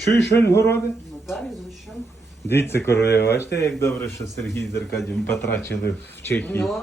Чуєш, що він городи? Наталі Згущенко. Дивіться, королева, бачите, як добре, що Сергій з Аркадієм потрачили в Чехії. Ну,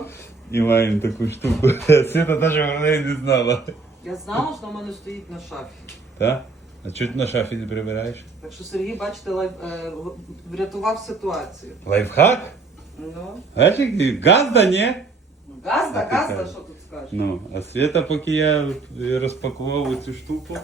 І маємо таку штуку. Світа теж про неї не знала. я знала, що в мене стоїть на шафі. Так? А чого ти на шафі не прибираєш? Так що Сергій, бачите, лайф, е, врятував ситуацію. Лайфхак? Ну, Знаєш, який? газда, ні? газда, А ти газда, кажеш. що тут скажеш? Ну, а Свята, поки я розпакував цю штуку,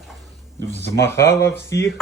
взмахала всіх,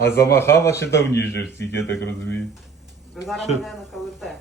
а замахала ще давніше всіх, я так розумію. Зараз Що? мене накалите.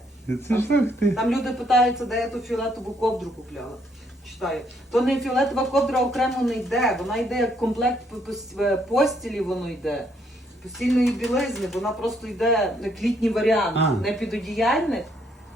Це ж ти. Там люди питаються, де я ту фіолетову ковдру купляла. Читаю. То не фіолетова ковдра окремо не йде, вона йде як комплект по- по- постілі, воно йде. Постільної білизни, вона просто йде як літній варіант. А. Не підодіяльник,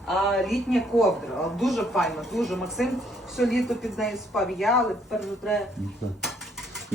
а літня ковдра. А Дуже файна, дуже. Максим все літо під нею спав. Я, але тепер вже треба.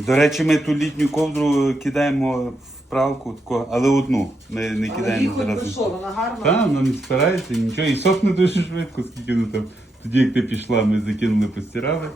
До речі, ми ту літню ковдру кидаємо в пралку, тако, але одну. Ми не кидаємо би зараз. що, вона гарна. Так, вона не старається, нічого. І сохне дуже швидко, скільки ну там. Тоді, як ти пішла, ми закинули, постирали.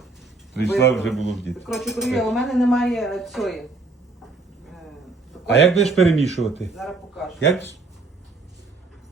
Прийшла, вже було в діти. Коротше, Корія, у мене немає цієї. е, А такої. як будеш перемішувати? Зараз покажу. Як? ж?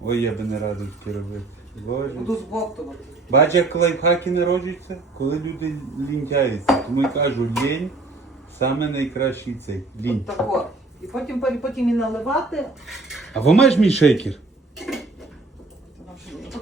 Ой, я би не радив таке робити. Боже. Буду збовтувати. Бач, як лайфхаки народжуються, коли люди лінтяються. Тому й кажу, лінь саме найкращий цей. Лінь. Тако. І потім, потім і наливати. А ви маєш мій шейкер?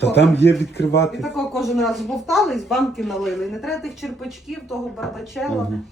Та там є І відкривати. тако кожен раз збовтали і з банки налили. Не треба тих черпачків, того бардачела. Мгм.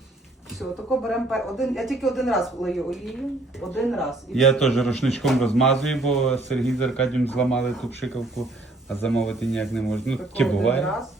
Все, тако беремо пер- один. Я тільки один раз лию олію. Один раз. І Я теж рушничком розмазую, бо Сергій з Аркадієм зламали ту пшикавку, а замовити ніяк не можна. Ну, таке один буває. раз.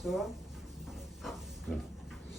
Все.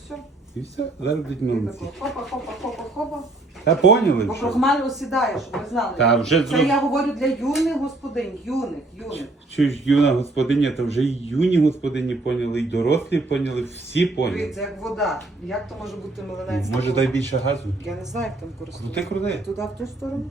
Все. І все, зараз будуть І хопа, хопа, хопа, хопа. Та поняли Бо вже. крохмаль осідає, щоб ви знали. Та вже Це зроб... я говорю для юних господин, юних, юних. Чуєш, юна господиня, то вже і юні господині поняли, і дорослі поняли, всі поняли. Дивіться, як вода. Як то може бути милинець? Може дай більше газу? Я не знаю, як там користуватися. Крути, крути. Туди, в ту сторону.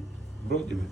Вроді би.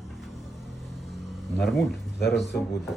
Нормуль, зараз все буде.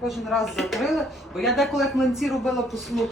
Кожен раз закрили. Бо я деколи як млинці робила по смуг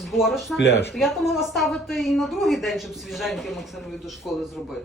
з борошна, Пляшку. то я то могла ставити і на другий день, щоб свіженьке Максимові до школи зробити.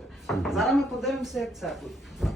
Зараз ми подивимося, як це буде.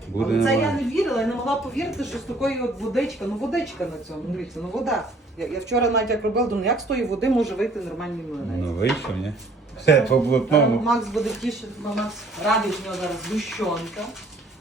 Буде Але це я не вірила, я не могла повірити, що з такої от водичка, ну водичка на цьому, дивіться, ну вода. Я, я вчора навіть як робила, думаю, як з тої води може вийти нормальний млинець. Ну вийшов, ні? Все, по блатному. Макс буде тішити, Макс радий, в нього зараз гущонка.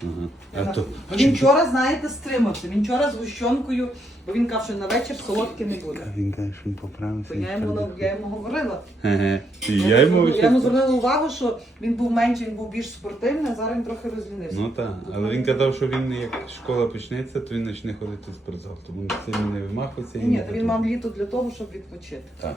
Ага. А то... Він вчора, знаєте, стримався. Він вчора з гущонкою, бо він казав, що на вечір солодке не буде. Він каже, що він поправився. То я йому, я йому говорила. Ага. І я йому... я йому звернула увагу, що він був менший, він був більш спортивний, а зараз він трохи розлінився. Ну так, але він казав, що він як школа почнеться, то він почне ходити в спортзал. Тому сильно не вимахується. і Ні, не то він мав літо для того, щоб відпочити. Так.